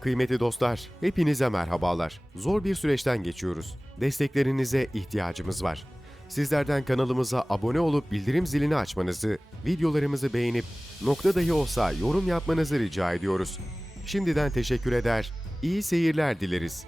Kıymetli dostlar, hepinize merhabalar. Zor bir süreçten geçiyoruz. Desteklerinize ihtiyacımız var. Sizlerden kanalımıza abone olup bildirim zilini açmanızı, videolarımızı beğenip nokta dahi olsa yorum yapmanızı rica ediyoruz. Şimdiden teşekkür eder, iyi seyirler dileriz.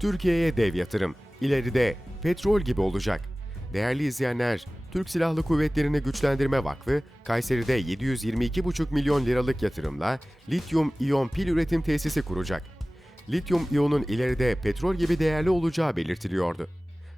Türkiye'ye dev yatırım. İleride petrol gibi olacak. Değerli izleyenler, Türk Silahlı Kuvvetleri'ni Güçlendirme Vakfı, Kayseri'de 722,5 milyon liralık yatırımla lityum iyon pil üretim tesisi kuracak. Lityum iyonun ileride petrol gibi değerli olacağı belirtiliyordu.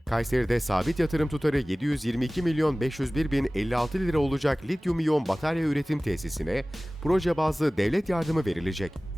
Kayseri'de sabit yatırım tutarı 722 milyon 501 bin 56 lira olacak lityum iyon batarya üretim tesisine proje bazlı devlet yardımı verilecek.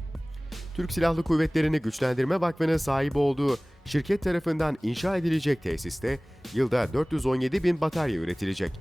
Türk Silahlı Kuvvetleri'ni Güçlendirme Vakfı'nın sahibi olduğu şirket tarafından inşa edilecek tesiste yılda 417 bin batarya üretilecek.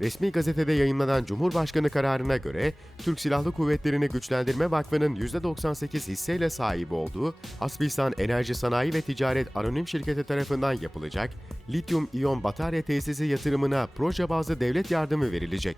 Resmi gazetede yayınlanan Cumhurbaşkanı kararına göre Türk Silahlı Kuvvetleri'ni Güçlendirme Vakfı'nın %98 hisseyle sahibi olduğu Aspilsan Enerji Sanayi ve Ticaret Anonim Şirketi tarafından yapılacak lityum iyon batarya tesisi yatırımına proje bazlı devlet yardımı verilecek.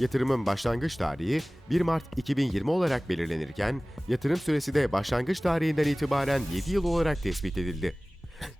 Yatırımın başlangıç tarihi 1 Mart 2020 olarak belirlenirken, yatırım süresi de başlangıç tarihinden itibaren 7 yıl olarak tespit edildi.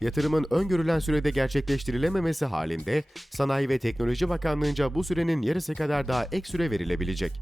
Yatırımın öngörülen sürede gerçekleştirilememesi halinde Sanayi ve Teknoloji Bakanlığı'nca bu sürenin yarısı kadar daha ek süre verilebilecek.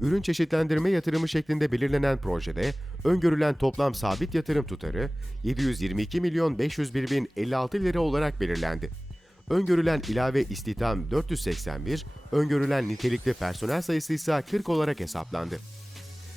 Ürün çeşitlendirme yatırımı şeklinde belirlenen projede öngörülen toplam sabit yatırım tutarı 722 milyon 501 bin 56 lira olarak belirlendi. Öngörülen ilave istihdam 481, öngörülen nitelikli personel sayısı ise 40 olarak hesaplandı.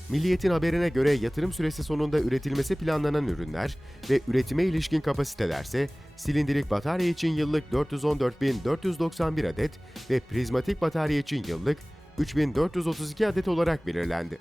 Milliyetin haberine göre yatırım süresi sonunda üretilmesi planlanan ürünler ve üretime ilişkin kapasitelerse silindirik batarya için yıllık 414.491 adet ve prizmatik batarya için yıllık 3.432 adet olarak belirlendi.